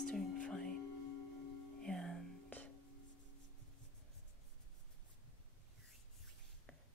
is doing fine and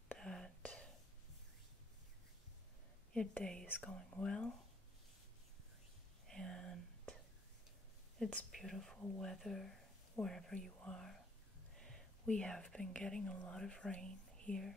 that your day is going well and it's beautiful weather wherever you are. We have been getting a lot of rain here.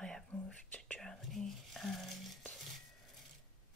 I have moved to Germany and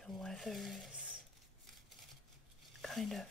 the weather is kind of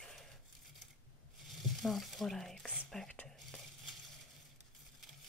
not what I expected.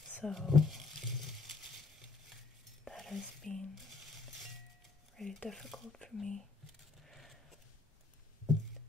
So that has been really difficult for me.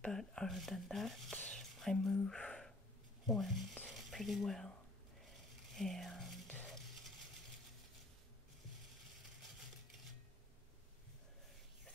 But other than that, my move went pretty well and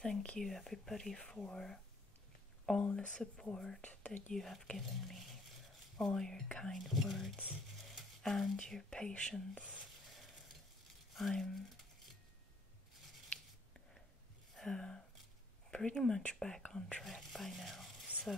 thank you everybody for all the support that you have given me, all your kind words, and your patience. I'm uh, pretty much back on track by now, so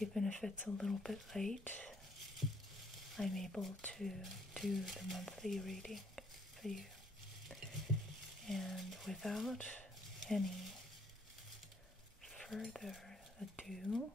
even if it's a little bit late, I'm able to do the monthly reading for you. And without any further ado,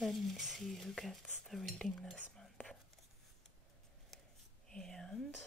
let me see who gets the reading this month. And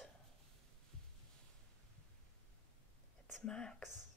it's Max.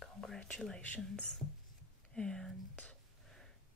Congratulations. And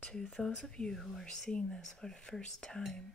to those of you who are seeing this for the first time,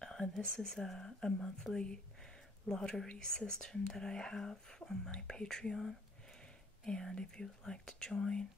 uh, this is a, a monthly lottery system that I have on my Patreon. And if you'd like to join,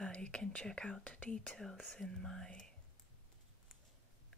uh, you can check out the details in my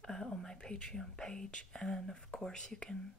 uh, on my Patreon page, and of course you can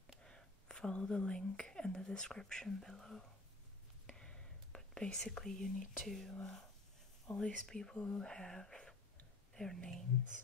follow the link in the description below. But basically, you need to uh, all these people who have their names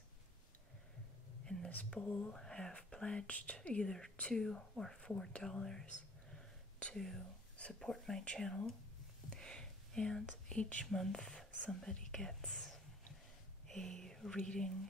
in this bowl have pledged either two or four dollars to support my channel, and each month somebody gets a reading.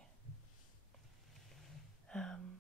Um,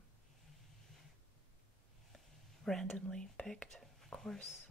randomly picked, of course,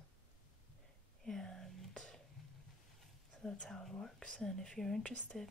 and so that's how it works. And if you're interested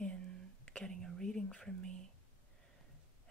in getting a reading from me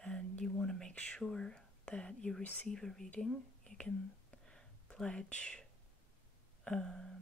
and you want to make sure that you receive a reading, you can pledge uh,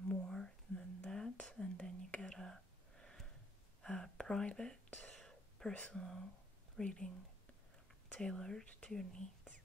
more than that, and then you get a, a private, personal reading tailored to your needs.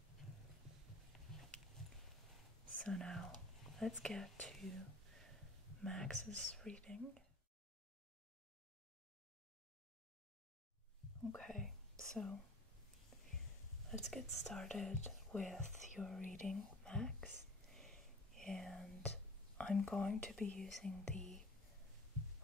So now let's get to Max's reading. Okay, so let's get started with your reading, Max. And I'm going to be using the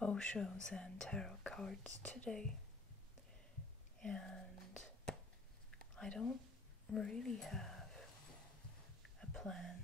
Osho Zen Tarot cards today. And I don't really have a plan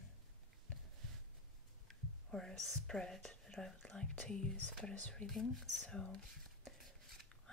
or a spread that I would like to use for this reading, so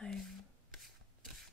I'm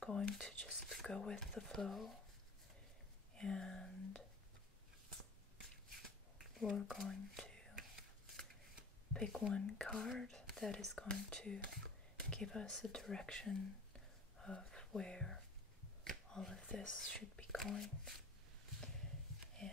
going to just go with the flow and we're going to pick one card that is going to give us a direction of where all of this should be going. And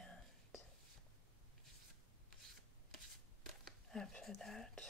after that,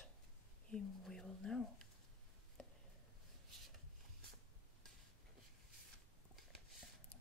you, we will know.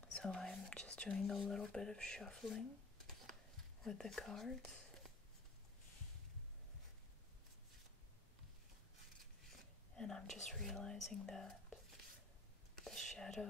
So I'm just doing a little bit of shuffling with the cards. And I'm just realizing that the shadow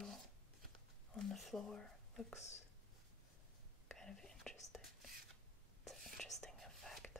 on the floor looks kind of interesting. It's an interesting effect.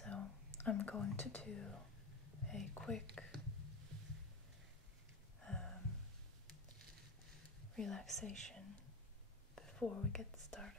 So I'm going to do a quick um, relaxation before we get started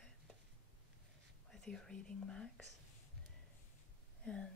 with your reading, Max. And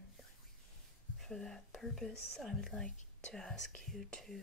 for that purpose, I would like to ask you to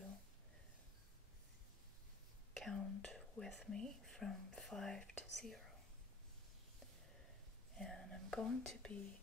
count with me from 5 to 0. And I'm going to be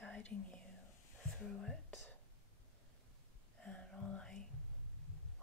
guiding you through it. And all I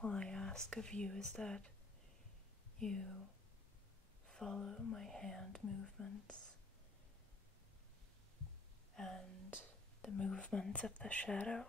all I ask of you is that you follow my hand movements and the movements of the shadow.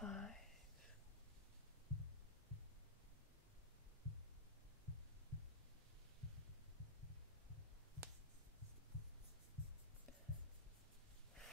Five.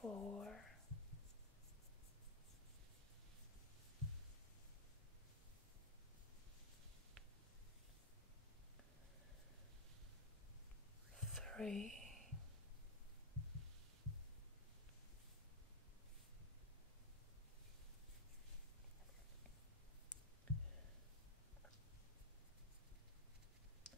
Four, three,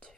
two,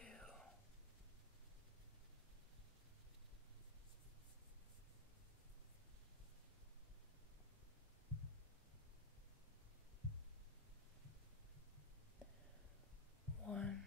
one.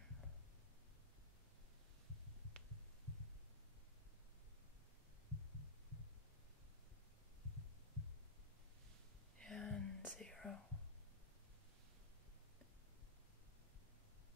and zero.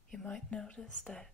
You might notice that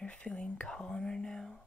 you're feeling calmer now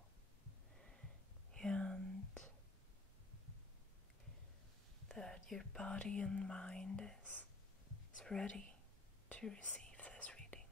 and that your body and mind is, is ready to receive this reading.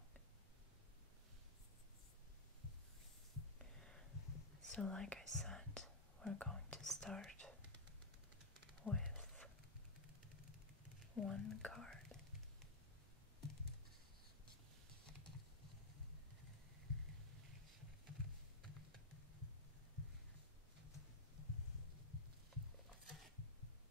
So, like I said, we're going to start with one card.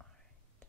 All right.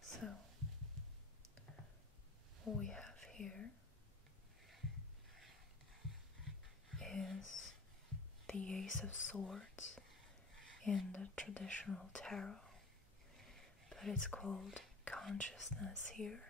So, what we have here is the Ace of Swords in the traditional tarot, but it's called consciousness here.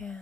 And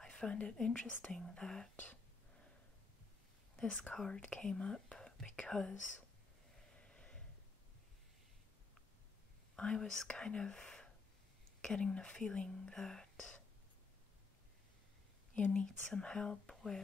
I find it interesting that this card came up because I was kind of getting the feeling that you need some help with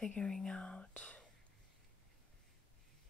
figuring out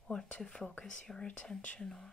what to focus your attention on,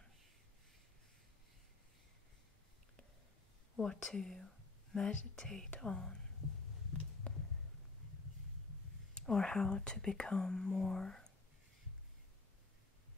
what to meditate on, or how to become more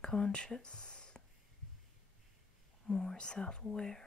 conscious, more self aware.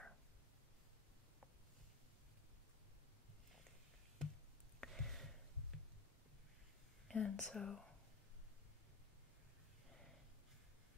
And so,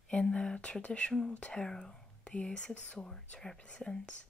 in the traditional tarot, the Ace of Swords represents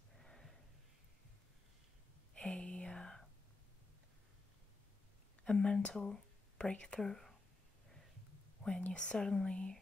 a uh, a mental breakthrough when you suddenly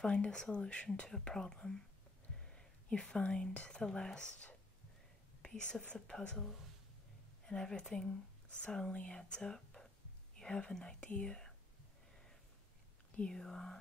find a solution to a problem. You find the last piece of the puzzle, and everything suddenly adds up. You have an idea. You uh,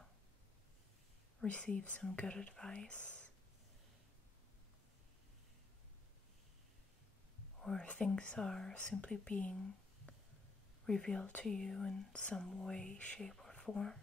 receive some good advice. Or things are simply being revealed to you in some way, shape, or form.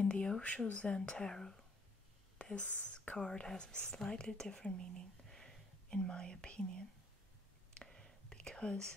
In the Osho Zen Tarot, this card has a slightly different meaning, in my opinion, because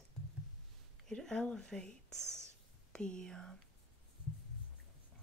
it elevates the um,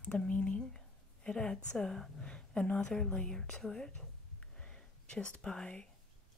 the meaning. It adds a, another layer to it just by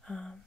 um,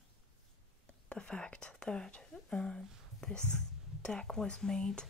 the fact that uh, this deck was made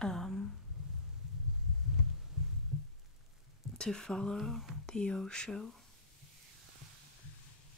um, to follow the Osho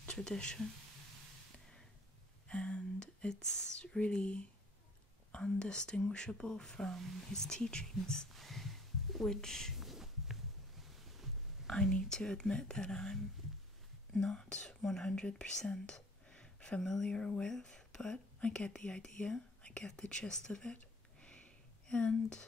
tradition, and it's really undistinguishable from his teachings, which I need to admit that I'm not 100% familiar with, but I get the idea, I get the gist of it. And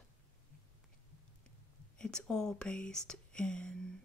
it's all based in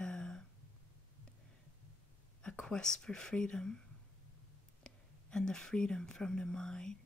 uh, a quest for freedom and the freedom from the mind,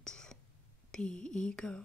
the ego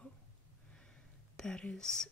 that is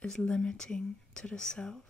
is limiting to the self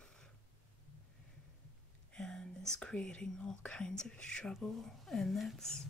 and is creating all kinds of trouble, and that's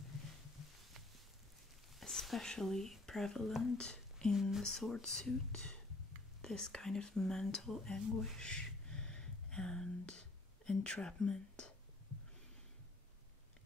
especially prevalent in the sword suit. This kind of mental anguish and entrapment,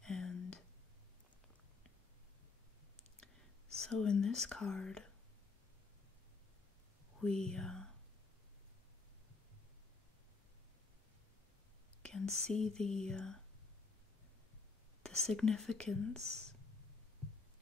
and so in this card, we uh, can see the uh, the significance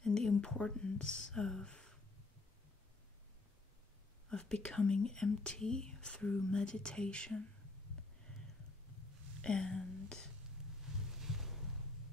and the importance of of becoming empty through meditation and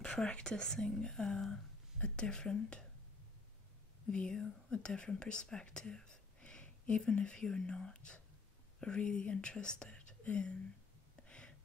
practicing uh, a different view, a different perspective, even if you're not really interested in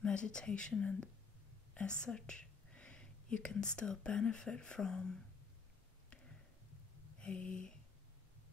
meditation and as such, you can still benefit from a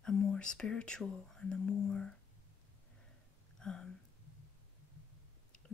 a more spiritual and a more um,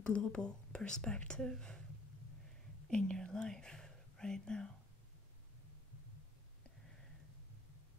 global perspective in your life right now.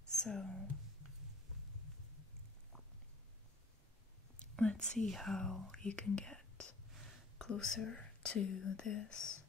So let's see how you can get closer to this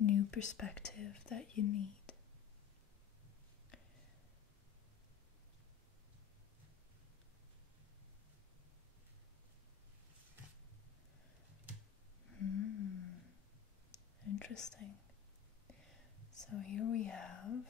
new perspective that you need. Hmm, interesting. So here we have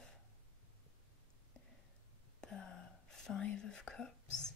the Five of Cups,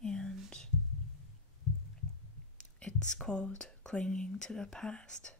and it's called Clinging to the Past.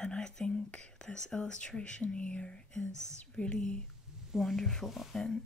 And I think this illustration here is really wonderful, and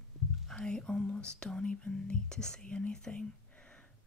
I almost don't even need to say anything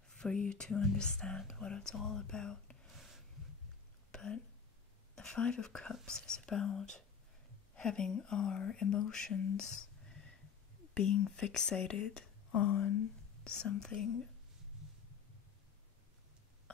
for you to understand what it's all about. But Five of Cups is about having our emotions being fixated on something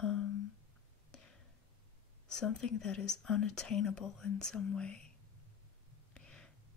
um, something that is unattainable in some way.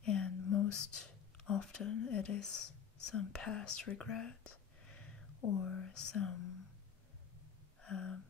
And most often it is some past regret or some um,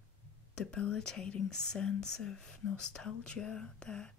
debilitating sense of nostalgia that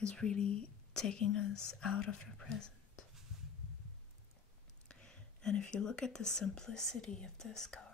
is really taking us out of the present. And if you look at the simplicity of this card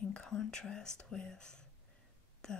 in contrast with the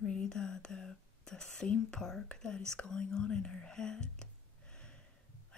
really the, the the theme park that is going on in her head,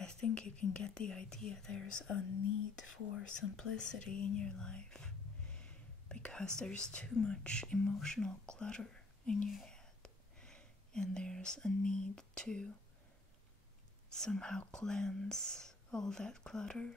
I think you can get the idea there's a need for simplicity in your life because there's too much emotional clutter in your head, and there's a need to somehow cleanse all that clutter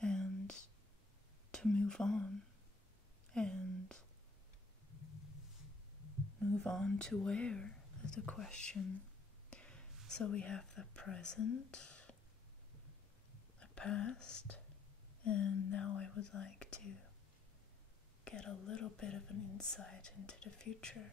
and to move on and move on to where is the question. So we have the present, the past, And now I would like to get a little bit of an insight into the future.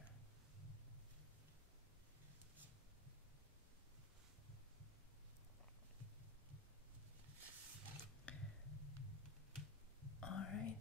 All right,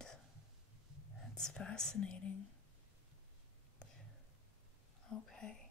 that's fascinating. Okay.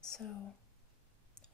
So,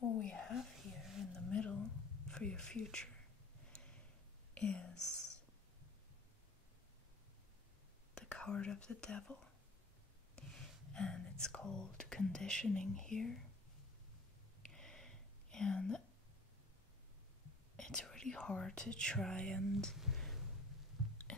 what we have here in the middle for your future is the card of the devil, and it's called conditioning here. And it's really hard to try and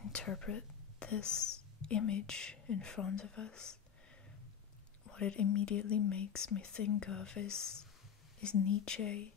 interpret this image in front of us. What it immediately makes me think of is is Nietzsche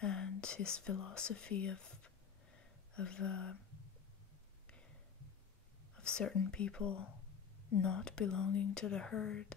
and his philosophy of of uh, of certain people not belonging to the herd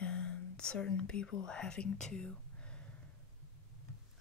and certain people having to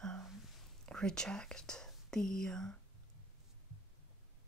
um, reject the uh,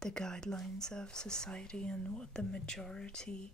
the guidelines of society and what the majority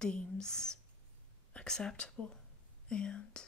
deems acceptable and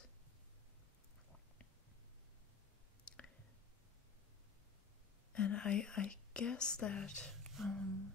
and I I guess that um,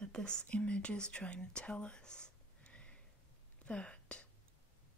that this image is trying to tell us that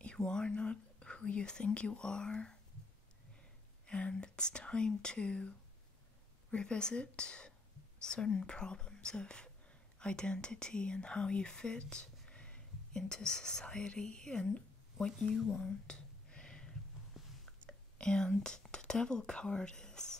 you are not who you think you are and it's time to revisit certain problems of identity and how you fit into society and what you want. And the devil card is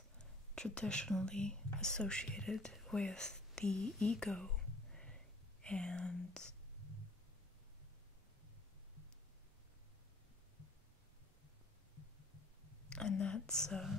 traditionally associated with the ego and and that's uh,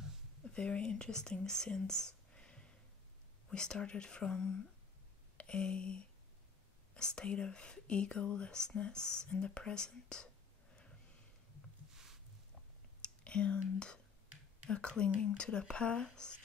very interesting since we started from a, a state of egolessness in the present and a clinging to the past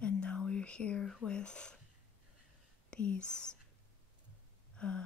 and now we're here with these uh,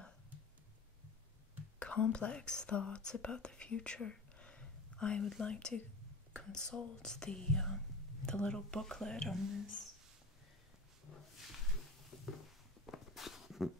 complex thoughts about the future i would like to consult the uh, the little booklet on this.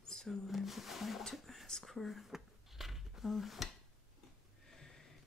So I would like to ask for a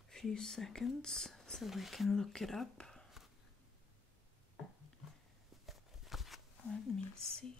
few seconds so I can look it up. Let me see.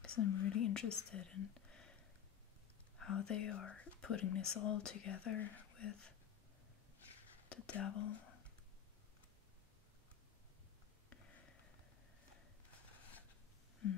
Because I'm really interested in how they are putting this all together with the devil. Hmm.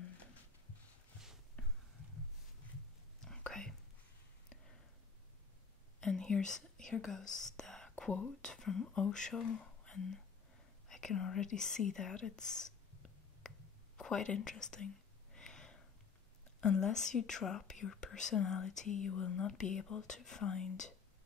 Okay. And here's here goes the quote from Osho and I can already see that it's quite interesting. Unless you drop your personality, you will not be able to find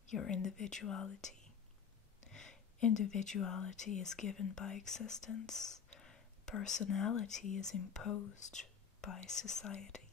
your individuality. Individuality is given by existence, personality is imposed by society.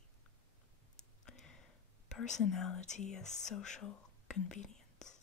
Personality is social convenience.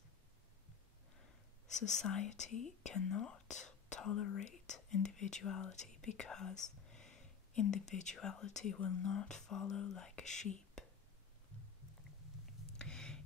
Society cannot tolerate individuality because individuality will not follow like a sheep.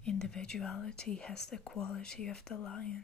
Individuality has the quality of the lion.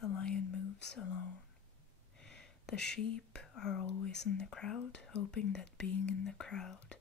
The lion moves alone. The sheep are always in the crowd, hoping that being in the crowd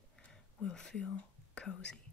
will feel cozy.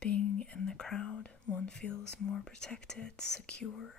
Being in the crowd, one feels more protected, secure.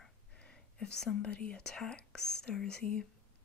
If somebody attacks, there is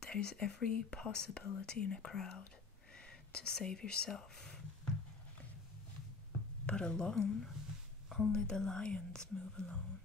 e- there's every possibility in a crowd to save yourself. But alone, only the lions move alone,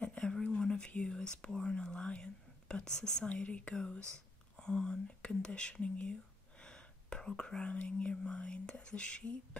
and every one of you is born a lion, but society goes on conditioning you, programming your mind as a sheep.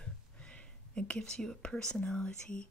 It gives you a personality,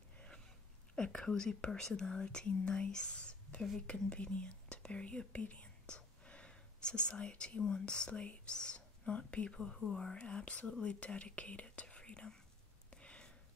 a cozy personality, nice, very convenient very obedient. Society wants slaves, not people who are absolutely dedicated to freedom.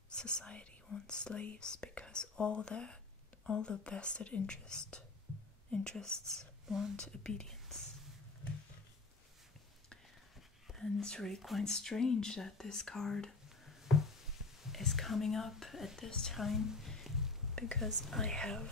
Society wants slaves because all that, all the vested interest, interests want obedience. And it's really quite strange that this card is coming up at this time because I have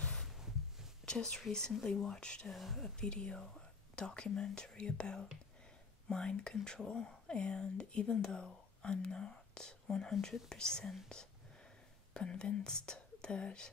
just recently watched a, a video documentary about mind control, and even though I'm not 100% convinced that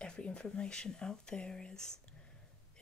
every information out there is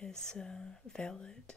is uh, valid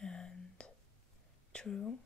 and true,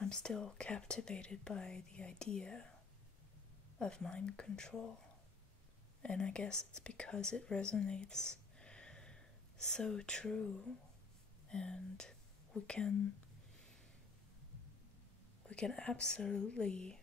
I'm still captivated by the idea of mind control. And I guess it's because it resonates so true and we can we can absolutely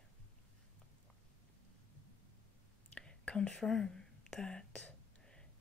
confirm that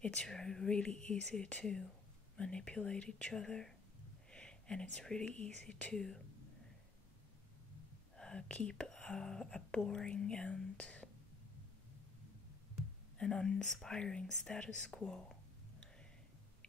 it's really easy to manipulate each other and it's really easy to uh, keep a boring and an uninspiring status quo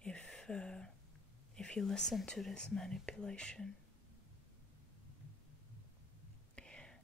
if uh, if you listen to this manipulation.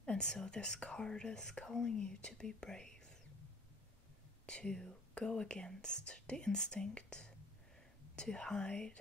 And so this card is calling you to be brave, to go against the instinct to hide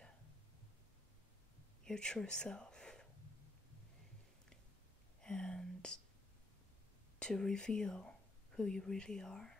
your true self and to reveal who you really are.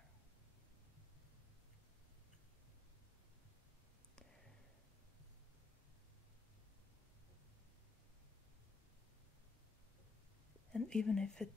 And even if it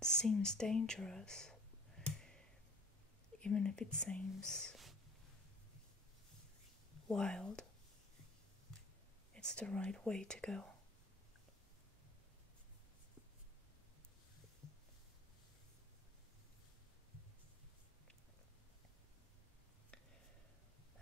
seems dangerous, even if it seems wild, it's the right way to go.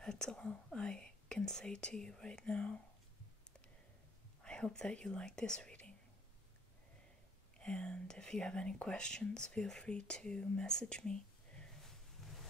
That's all I can say to you right now. I hope that you like this reading. And if you have any questions, feel free to message me.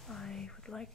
I would like,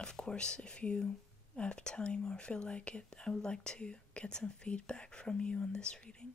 of course, if you have time or feel like it, I would like to get some feedback from you on this reading.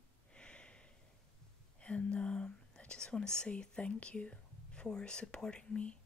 And um, I just want to say thank you for supporting me.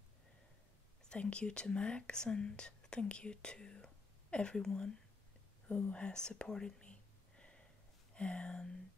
Thank you to Max and thank you to everyone who has supported me. And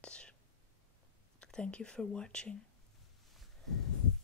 thank you for watching.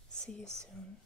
See you soon.